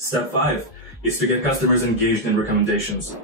Step 5 is to get customers engaged in recommendations.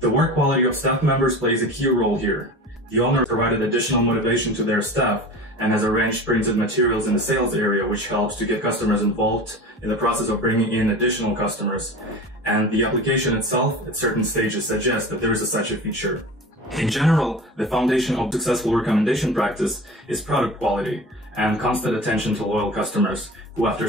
The work quality of staff members plays a key role here. The owner provided additional motivation to their staff and has arranged printed materials in the sales area which helps to get customers involved in the process of bringing in additional customers. And the application itself at certain stages suggests that there is a such a feature. In general, the foundation of successful recommendation practice is product quality and constant attention to loyal customers who after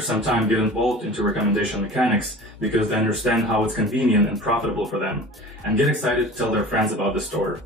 some time get involved into recommendation mechanics because they understand how it's convenient and profitable for them and get excited to tell their friends about the store.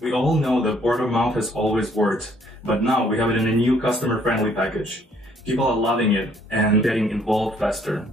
We all know that word of mouth has always worked, but now we have it in a new customer friendly package. People are loving it and getting involved faster.